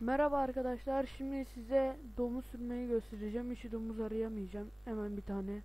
Merhaba arkadaşlar. Şimdi size domuz sürmeyi göstereceğim. Hiç domuz arayamayacağım. Hemen bir tane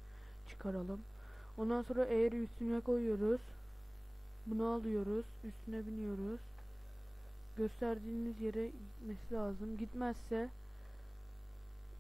çıkaralım. Ondan sonra eğri üstüne koyuyoruz. Bunu alıyoruz. Üstüne biniyoruz. Gösterdiğiniz yere gitmesi lazım. Gitmezse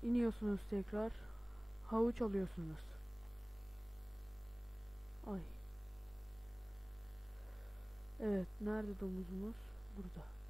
iniyorsunuz tekrar. Havuç alıyorsunuz. Ay. Evet. Nerede domuzumuz? Burada.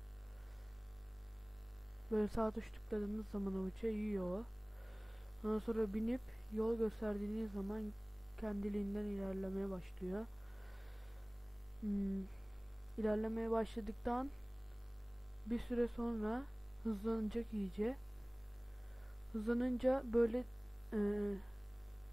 Böyle sağ tuş tıkladığınız zaman avuça yiyor. Ondan sonra binip yol gösterdiğiniz zaman kendiliğinden ilerlemeye başlıyor. Hmm. İlerlemeye başladıktan bir süre sonra hızlanacak iyice. Hızlanınca böyle e,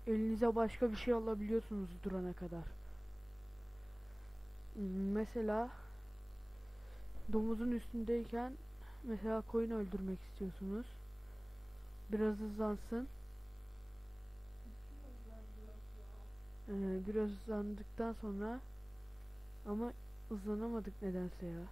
elinize başka bir şey alabiliyorsunuz durana kadar. Hmm, Mesela domuzun üstündeyken Mesela koyun öldürmek istiyorsunuz. Biraz hızlansın. Ee, biraz hızlandıktan sonra ama hızlanamadık nedense ya.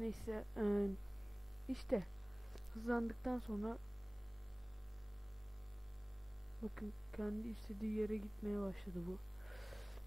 Neyse e, işte hızlandıktan sonra bakın kendi istediği yere gitmeye başladı bu.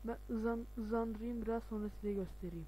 Ben hızlan, hızlandırayım biraz sonra size göstereyim.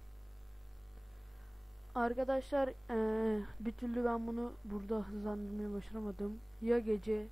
Arkadaşlar eee, bir türlü ben bunu burada hızlandırmaya başaramadım. Ya gece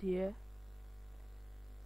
diye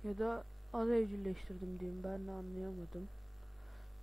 ya da az evcilleştirdim diyeyim ben de anlayamadım.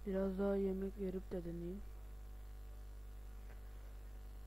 Biraz daha yemek verip de deneyeyim.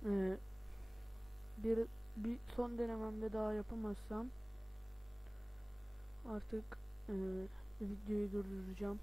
Eee, bir, bir son denememde daha yapamazsam artık eee, videoyu durduracağım.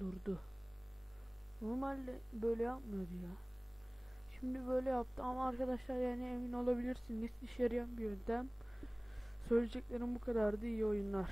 Durdu. Normalde böyle yapmıyordu ya. Şimdi böyle yaptı ama arkadaşlar yani emin olabilirsiniz işe yarayan bir yöntem. Söyleyeceklerim bu kadardı. İyi oyunlar.